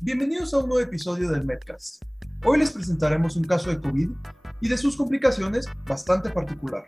Bienvenidos a un nuevo episodio del Medcast. Hoy les presentaremos un caso de COVID y de sus complicaciones bastante particular.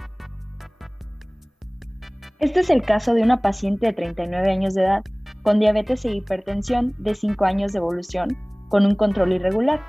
Este es el caso de una paciente de 39 años de edad con diabetes e hipertensión de 5 años de evolución con un control irregular.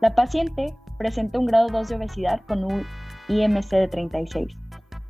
La paciente presenta un grado 2 de obesidad con un IMC de 36.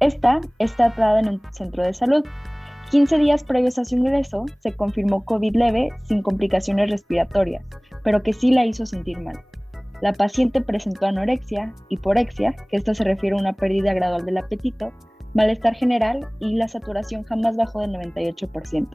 Esta está tratada en un centro de salud 15 días previos a su ingreso, se confirmó COVID leve sin complicaciones respiratorias, pero que sí la hizo sentir mal. La paciente presentó anorexia, hiporexia, que esto se refiere a una pérdida gradual del apetito, malestar general y la saturación jamás bajó del 98%.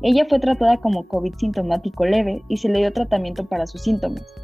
Ella fue tratada como COVID sintomático leve y se le dio tratamiento para sus síntomas.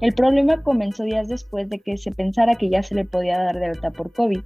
El problema comenzó días después de que se pensara que ya se le podía dar de alta por COVID,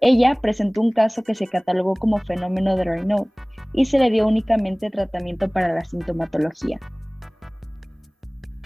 ella presentó un caso que se catalogó como fenómeno de Raynaud y se le dio únicamente tratamiento para la sintomatología.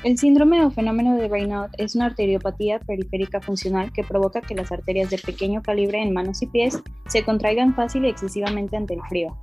El síndrome o fenómeno de Raynaud es una arteriopatía periférica funcional que provoca que las arterias de pequeño calibre en manos y pies se contraigan fácil y excesivamente ante el frío.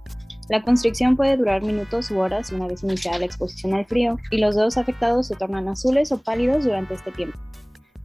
La constricción puede durar minutos u horas una vez iniciada la exposición al frío y los dedos afectados se tornan azules o pálidos durante este tiempo.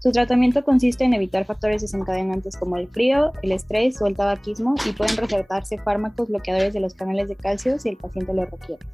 Su tratamiento consiste en evitar factores desencadenantes como el frío, el estrés o el tabaquismo y pueden recetarse fármacos bloqueadores de los canales de calcio si el paciente lo requiere.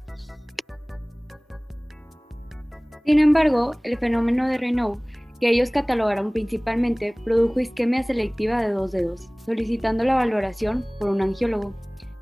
Sin embargo, el fenómeno de Renault, que ellos catalogaron principalmente, produjo isquemia selectiva de dos dedos, solicitando la valoración por un angiólogo.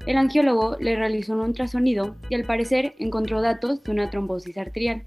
El angiólogo le realizó un ultrasonido y al parecer encontró datos de una trombosis arterial,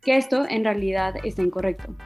que esto en realidad está incorrecto.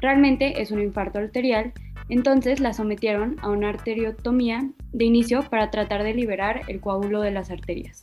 Realmente es un infarto arterial, entonces la sometieron a una arteriotomía de inicio para tratar de liberar el coágulo de las arterias.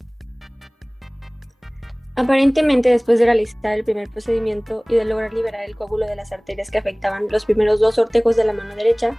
Aparentemente, después de realizar el primer procedimiento y de lograr liberar el coágulo de las arterias que afectaban los primeros dos ortejos de la mano derecha,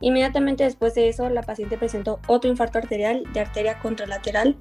inmediatamente después de eso la paciente presentó otro infarto arterial de arteria contralateral,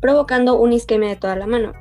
provocando una isquemia de toda la mano.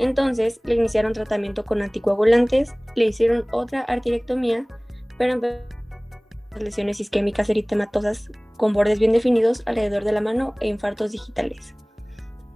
Entonces le iniciaron tratamiento con anticoagulantes, le hicieron otra arteriectomía, pero en lesiones isquémicas eritematosas con bordes bien definidos alrededor de la mano e infartos digitales.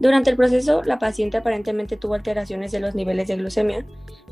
Durante el proceso, la paciente aparentemente tuvo alteraciones de los niveles de glucemia,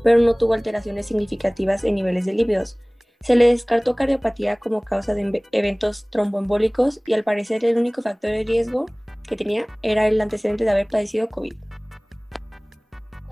pero no tuvo alteraciones significativas en niveles de lípidos. Se le descartó cardiopatía como causa de eventos tromboembólicos y al parecer el único factor de riesgo que tenía era el antecedente de haber padecido COVID.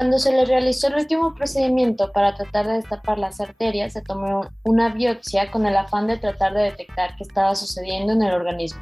Cuando se le realizó el último procedimiento para tratar de destapar las arterias, se tomó una biopsia con el afán de tratar de detectar qué estaba sucediendo en el organismo.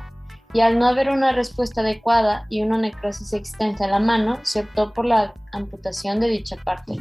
Y al no haber una respuesta adecuada y una necrosis extensa en la mano, se optó por la amputación de dicha parte.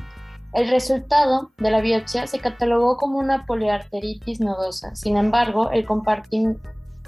El resultado de la biopsia se catalogó como una poliarteritis nodosa. Sin embargo, el,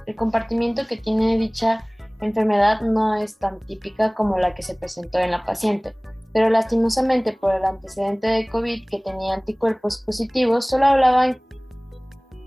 el compartimiento que tiene dicha enfermedad no es tan típica como la que se presentó en la paciente pero lastimosamente por el antecedente de COVID que tenía anticuerpos positivos, solo hablaban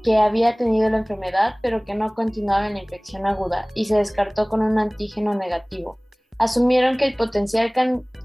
que había tenido la enfermedad, pero que no continuaba en la infección aguda y se descartó con un antígeno negativo. Asumieron que el potencial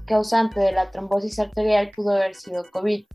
causante de la trombosis arterial pudo haber sido COVID,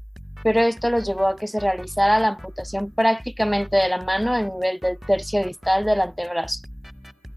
pero esto los llevó a que se realizara la amputación prácticamente de la mano a nivel del tercio distal del antebrazo.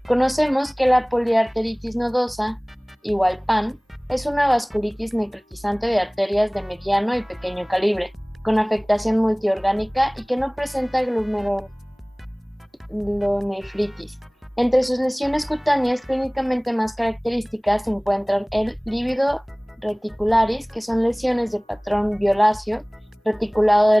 Conocemos que la poliarteritis nodosa, igual PAN, es una vasculitis necrotizante de arterias de mediano y pequeño calibre, con afectación multiorgánica y que no presenta glomerulonefritis. Entre sus lesiones cutáneas clínicamente más características se encuentran el lívido reticularis, que son lesiones de patrón violáceo, reticulado de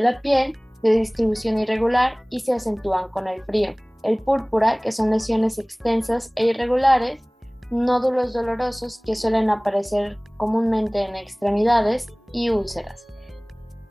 la piel, de distribución irregular y se acentúan con el frío. El púrpura, que son lesiones extensas e irregulares, nódulos dolorosos que suelen aparecer comúnmente en extremidades y úlceras,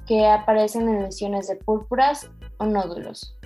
que aparecen en lesiones de púrpuras o nódulos,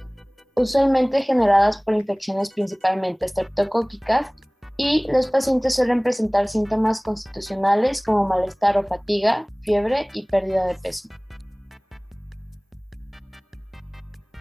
usualmente generadas por infecciones principalmente streptocóquicas y los pacientes suelen presentar síntomas constitucionales como malestar o fatiga, fiebre y pérdida de peso.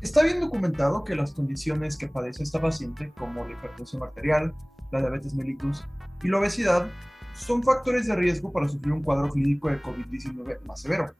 Está bien documentado que las condiciones que padece esta paciente, como la hipertensión arterial, la diabetes mellitus y la obesidad son factores de riesgo para sufrir un cuadro clínico de COVID-19 más severo.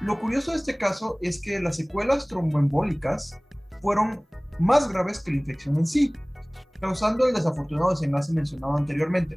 Lo curioso de este caso es que las secuelas tromboembólicas fueron más graves que la infección en sí, causando el desafortunado desenlace mencionado anteriormente.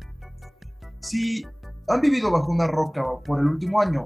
Si han vivido bajo una roca por el último año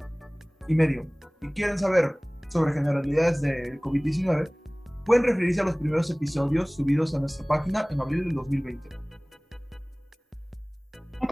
y medio y quieren saber sobre generalidades del COVID-19, pueden referirse a los primeros episodios subidos a nuestra página en abril del 2020.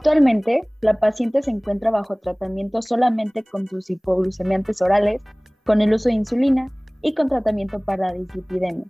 Actualmente, la paciente se encuentra bajo tratamiento solamente con sus hipoglucemiantes orales, con el uso de insulina y con tratamiento para dislipidemia.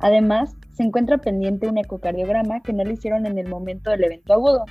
Además, se encuentra pendiente un ecocardiograma que no le hicieron en el momento del evento agudo.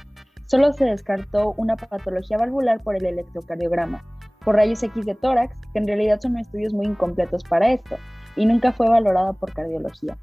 Solo se descartó una patología valvular por el electrocardiograma, por rayos X de tórax, que en realidad son estudios muy incompletos para esto, y nunca fue valorada por cardiología.